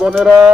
বোনেরা,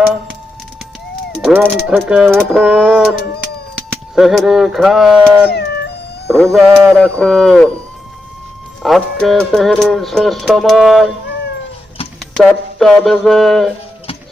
ঘুম থেকে উঠুন, সেহরি খান, রোজা রাখুন। আজকে সেহরির শেষ সময়, চারটা বেজে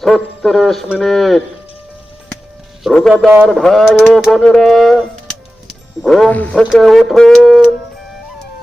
ছত্রিশ মিনিট। রোজাদার ভাই ও বোনেরা, ঘুম থেকে উঠুন,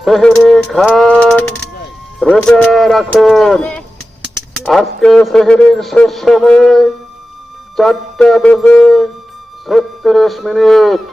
সেহরি খান, রোজা রাখুন। আজকে সেহরির শেষ সময়। চারটা বেজে ছত্রিশ মিনিট।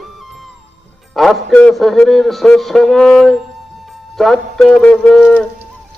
আজকে সেহরির শেষ সময়। চারটা বেজে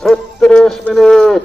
ছত্রিশ মিনিট।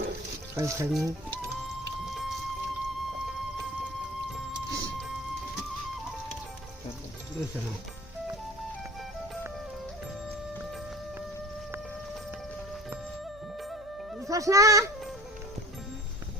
বুঝছস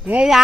এই যা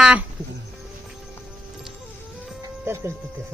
তরকারি করতেছ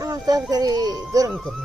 আমার তরকারি গরম করব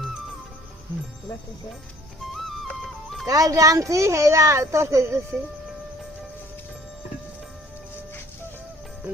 কাল জানছি হেরা তরকারি করছি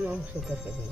মাংস তরকারি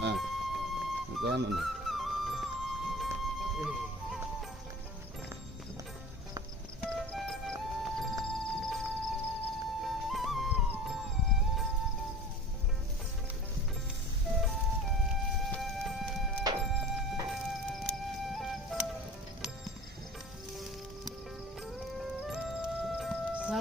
হ্যাঁ জানো না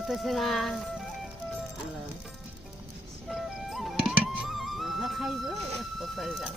হতেছে না খাইব পরে যাও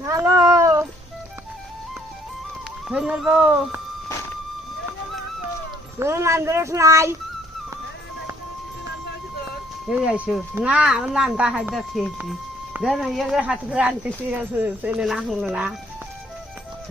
হ্যালো ধন্যবাদ তোর নাম বেরোস নাই এই আইসো না আমার নাম বাহার দেখছি দেখো ইয়ে হাত করে আনতেছি ছেলে না হলো না।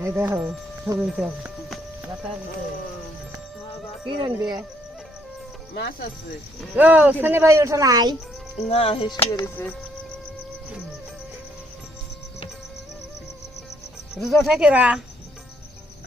এই দেখো ছবি তো। কি রাখবে মাছ আছে। ও শনি ভাই ওঠা নাই? না হে শুয়ে রয়েছে রোজা থাকে রা?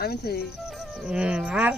আমি থাকি। আর?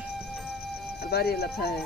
বাড়ি এলা থাকে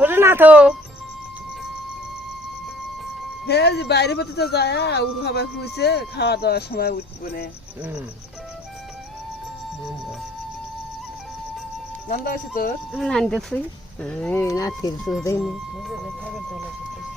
ওটা না তো? হ্যাঁ বাইরে পথে তো যায় ও সবাই শুয়েছে খাওয়া দাওয়ার সময় উঠবো না নন্দা আছে তোর? নান দেখছি নাচের তো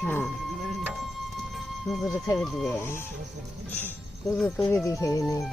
হ্যাঁ। ছেড়ে দিবে। কুকুর করে দিয়ে খেয়ে নেই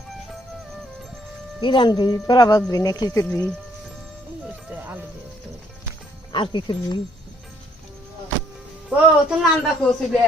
কি রান্ধবি? তোরা বাঁধবি না কি করবি? আর কি করবি? ও তুমি রান্না করছিলে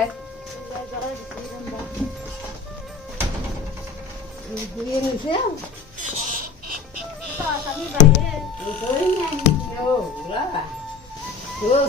দিয়ে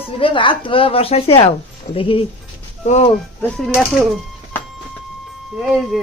সুরে ভাত বসাইছে আও দেখি বেশি লেখো এই যে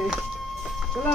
চলো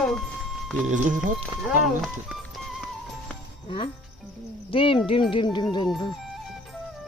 ডিম ডিম ডিম ডিম রানবো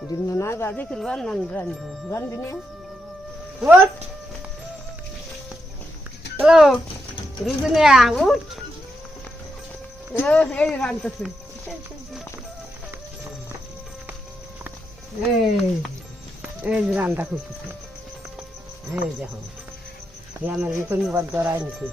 ডিম না বাজে করবা নান রানবো রানবি না উঠ চলো রুজনিয়া, উঠ। এই রানতেছে। এই এই রান্না করতেছে এই দেখো আমার এখন বাদ ধরাই নিছি।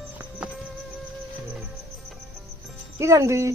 কি রান্ধবি?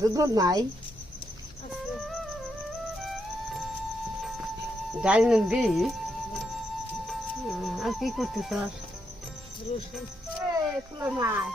দুধ নাই? ডাল নিবি আর কি করতেছ ফুলো মাছ।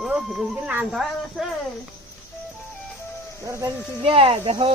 ও রুগী নান ধরা গেছে। তরকারি তুলে দেখো।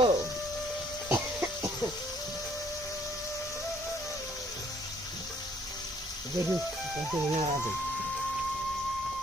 দেখি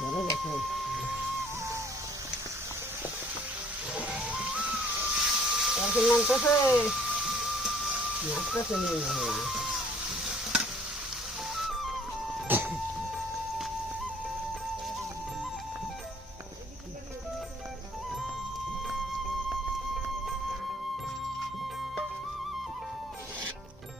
ধরে দেখো তরকারি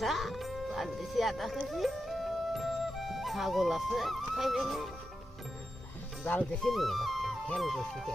আটা আর দিছি আটা খেয়েছি ছাগল আছে খাইবে জাল দিছি নিয়ে খেয়াল করছি কে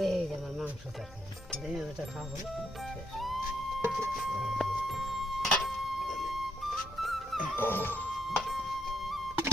এই যে আমার মাংস তরকারি। দেখি ওটা খাব। শেষ।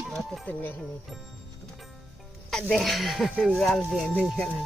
ভাতের তো নেই নেই দেখ জাল দিয়ে নেই খেলেন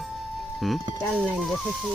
চাল নাই বসেছি।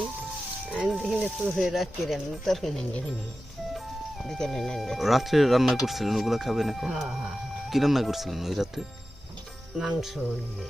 আমি দেখিলে তো হয়ে রাখছি রান্না তরকারি নাই দেখে নিয়ে বিকেলে নাই দেখে। রাত্রে রান্না করছিলেন ওগুলো খাবেন এখন? হ্যাঁ হ্যাঁ কি রান্না করছিলেন ওই রাতে মাংস দিয়ে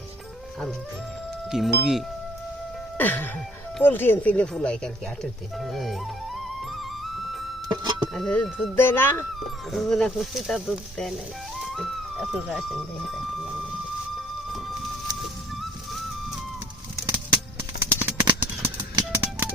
আলু দিয়ে। কি মুরগি? পোলট্রি আনছিলে ফুলাই কালকে আটের দিন। দুধ দেয় না? দুধ না খুশি তার দুধ দেয় না আপনারা আসেন দেখে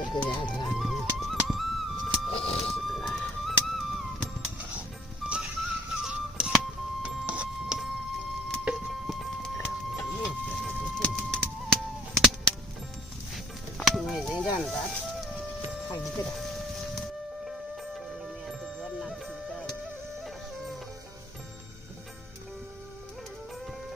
রাখি তরকারি আর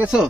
গেছো?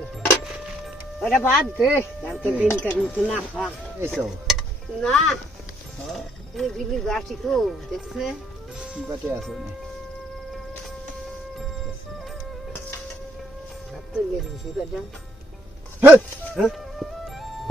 ওটা বাদ দে কালকে দিন কার মতো না খা। এসো। না এই বিলি গাছি তো দেখছে? বাটে আছো নে তো মেরে দিছি কটা হ্যাঁ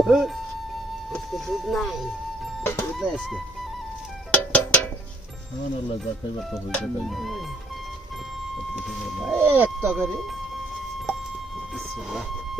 হ্যাঁ আজকে দুধ নাই। আজকে? আমার আল্লাহ যা খাইবার তো হইতে তাই এক তরকারি। বিসমিল্লাহ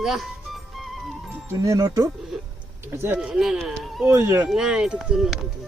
যা তুই নিয়ে নটু আচ্ছা না না ওই যে না একটু তুল না তুই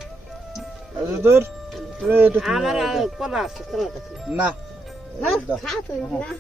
আচ্ছা তোর তুই এটা কি আমার নিয়ে আয়? কলা আছে কলা দেখি না না এই দাও, খা তুই না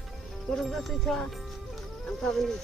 গরু গাছ তুই খা আমি খাব না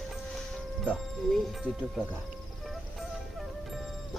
দাও আমি তুই একটু টাকা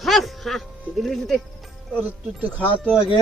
হ্যাঁ হ্যাঁ দিল্লি দিতে আরে তুই তো খা তো আগে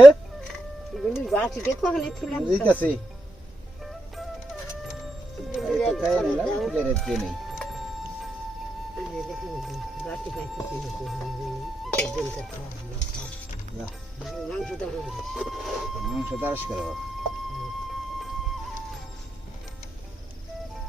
দিল্লি গাছি দেখো ওখানে ছিলাম বুঝতেছি খাই নিলাম তুলে রেখে নেই গাছি খাইতেছি দিনটা খাওয়া না মাংস তো করো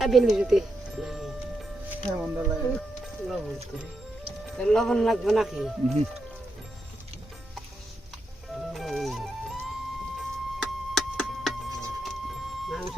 বেলি দিতে কেমন লাগে লবণ করে তা লবণ লাগবে নাকি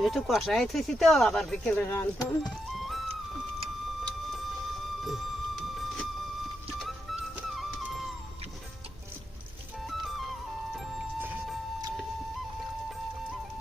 একটু কষাই থুইছি তো আবার বিকেলে রান্ধুন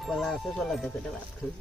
কলা আছে কলা দেখে তো ভাত খান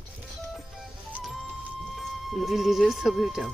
দিল্লির ছবিটাও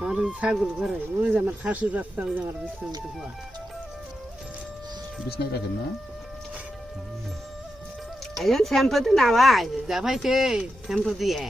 আমার ছাগল ঘরে ওই যে আমার খাসির রাস্তা ওই যে আমার বিছনায় রাখেন না? একজন শ্যাম্পু তো নামাই যা ভাইছে শ্যাম্পু দিয়ে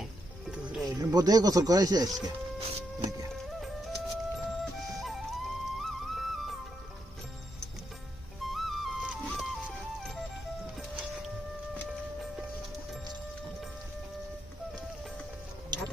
দুপুরে বোধে গোসল করাইছে আজকে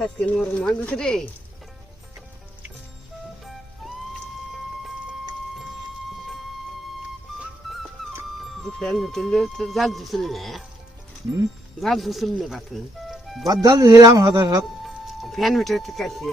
আজকে নরম হয়ে গেছে রে তো জাল দিছিল না জাল না দিলাম হাতের হাত। ফ্যান কাছে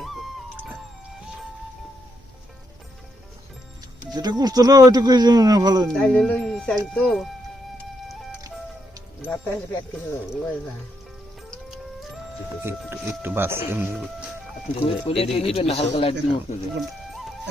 যেটা করছিল ওইটুকুই যেন ভালো তাইলে লই চাল তো। বাতাস পেট একটু একটু বাস এমনি।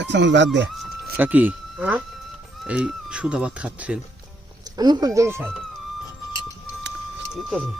এক দে। কাকি হ্যাঁ? এই সুদা ভাত খাচ্ছেন। আমি খুব দেই খাই। কি করি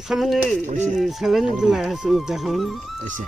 সামনে সামনে তোমার দেখুন এসে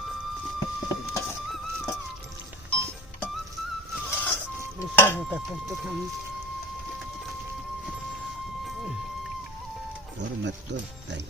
গরমে তো তাই।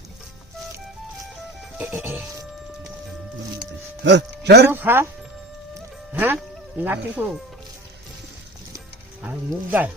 হ্যাঁ হ্যাঁ হ্যাঁ নাকি আর মুখ দেয়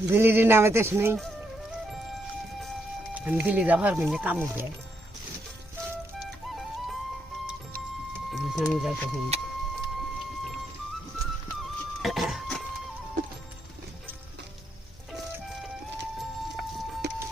দিল্লির নামেতেস নেই আমি দিল্লি যাবার কিন্তু কামড় দেয়।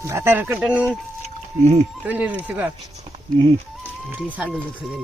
ভাতার কেটে নু। হুম তৈরি রয়েছে বা হুম দুই ছাগল খেলে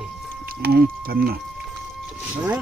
না।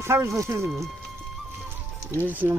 ছাগল ফসে দেব নিয়েছিলাম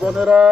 বোনেরা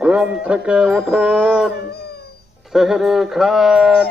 ঘুম থেকে উঠুন, সেহরি খান,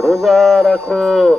রোজা রাখুন।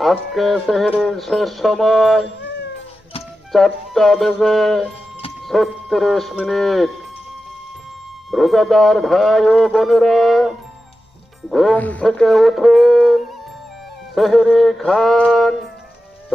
আজকে সেহরির শেষ সময় চারটা বেজে ছত্রিশ মিনিট। রোজাদার ভাই ও বোনেরা ঘুম থেকে উঠুন সেহরি খান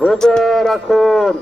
রোজা রাখুন।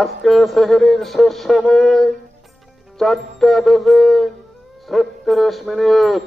আজকে সেহরির শেষ সময় চারটা বেজে ছত্রিশ মিনিট।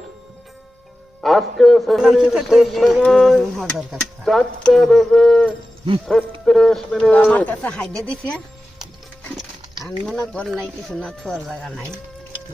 আজকে সেহরির শেষ সময় চারটা বেজে ছত্রিশ মিনিট। আনব না ঘর নাই, কিছু না, থোয়ার জায়গা নাই।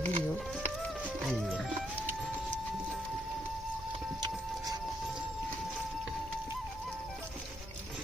দিল আনব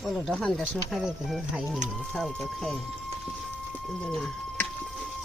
বলো তখন দেশ খাই রেখে খাই নি। চাউল তো, খাই। না?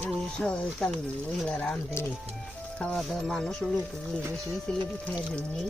আমি সব কাল মহিলারা আনতে নিতে খাওয়া দাওয়া মানুষ লোকজন বেশি ছেলে খাই দিননি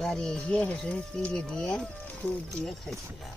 বাড়ি এসে হেসে চিড়ে দিয়ে খুব দিয়ে খাইছিলাম।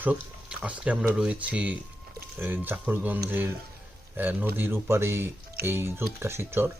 দর্শক, আজকে আমরা রয়েছি জাফরগঞ্জের নদীর উপারে এই জোৎকাশি চর।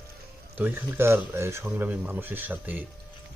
তো এখানকার সংগ্রামী মানুষের সাথে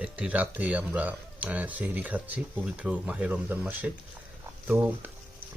একটি রাতে আমরা সেহরি খাচ্ছি পবিত্র মাহে রমজান মাসে। তো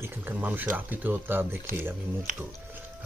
এখানকার মানুষের আতিথেয়তা দেখে আমি মুগ্ধ।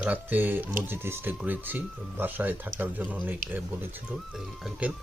রাতে মসজিদে স্টে করেছি, বাসায় থাকার জন্য অনেক বলেছিল এই আঙ্কেল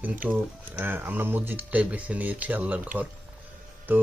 কিন্তু আমরা মসজিদটাই বেছে নিয়েছি, আল্লাহর ঘর। তো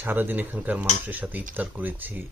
সারাদিন এখানকার মানুষের সাথে ইফতার করেছি আহ,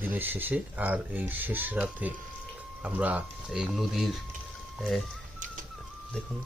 দিনের শেষে। আর এই শেষ রাতে আমরা এই নদীর দেখুন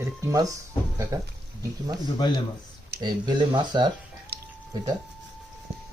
এটা কি মাছ কাকা? কি কি মাছ? বাইলে মাছ। এই বেলে মাছ আর এটা?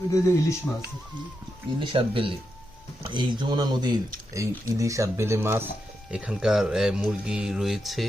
ওইটা ইলিশ মাছ। ইলিশ আর বেলে। এই যমুনা নদীর এই ইলিশ আর বেলে মাছ এখানকার আহ, মুরগি রয়েছে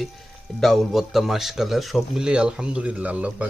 ডাউল বত্তা মাস কালার সব মিলে আলহামদুলিল্লাহ আল্লাহ পাক।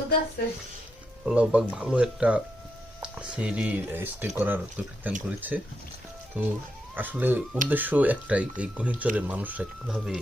আল্লাহ পাক ভালো একটা সেরি স্টে করার দান করেছে। তো আসলে উদ্দেশ্য একটাই এই গহিঞ্চলের মানুষরা কীভাবে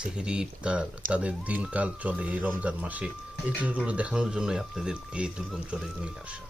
সেহেরি তার তাদের দিনকাল চলে এই রমজান মাসে। এই জিনিসগুলো দেখানোর জন্যই আপনাদের এই দুর্গম চলে নিয়ে আসা।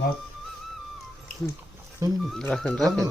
ভাত রাখেন। রাখেন।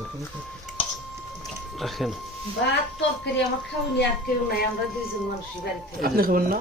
রাখেন। ভাত তরকারি আমার খাওনি আর কেউ নাই আমরা দুইজন মানুষই বাড়িতে আপনি খাবেন না?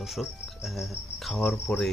দর্শক খাওয়ার পরে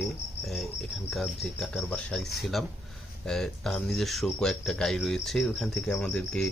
এখানকার যে কাকার বাসায় ছিলাম তার নিজস্ব কয়েকটা গাই রয়েছে। ওখান থেকে আমাদেরকে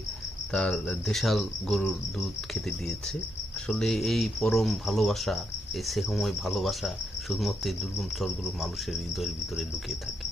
তার দেশাল গরুর দুধ খেতে দিয়েছে। আসলে এই পরম ভালোবাসা এই সেহময় ভালোবাসা শুধুমাত্র এই দুর্গম চরগুলো মানুষের হৃদয়ের ভিতরে লুকিয়ে থাকে।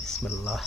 বিসমিল্লাহ।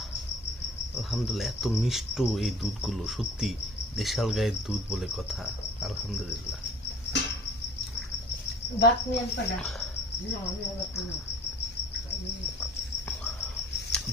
আলহামদুলিল্লাহ এত মিষ্ট এই দুধগুলো সত্যি দেশাল গায়ের দুধ বলে কথা আলহামদুলিল্লাহ।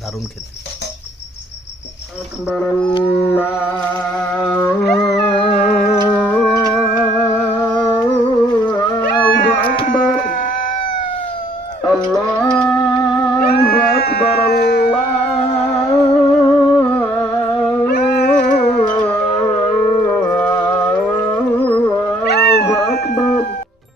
দারুণ খেতে। আকবর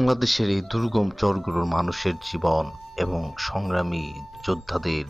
বাংলাদেশের এই দুর্গম চরগুলোর মানুষের জীবন এবং সংগ্রামী যোদ্ধাদের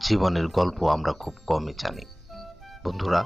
জীবনের গল্প আমরা খুব কমই জানি। বন্ধুরা,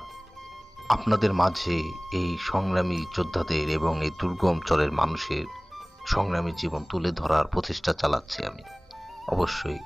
আপনাদের মাঝে এই সংগ্রামী যোদ্ধাদের এবং এই দুর্গম চরের মানুষের সংগ্রামী জীবন তুলে ধরার প্রচেষ্টা চালাচ্ছি আমি। অবশ্যই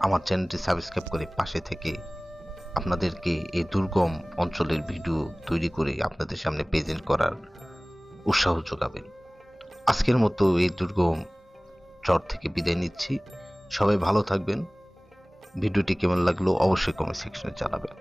আমার চ্যানেলটি সাবস্ক্রাইব করে পাশে থেকে আপনাদেরকে এই দুর্গম অঞ্চলের ভিডিও তৈরি করে আপনাদের সামনে প্রেজেন্ট করার উৎসাহ যোগাবেন। আজকের মতো এই দুর্গম চর থেকে বিদায় নিচ্ছি। সবাই ভালো থাকবেন। ভিডিওটি কেমন লাগল অবশ্যই কমেন্ট সেকশনে জানাবেন।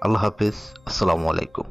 আল্লাহ হাফিজ। আসসালামু আলাইকুম।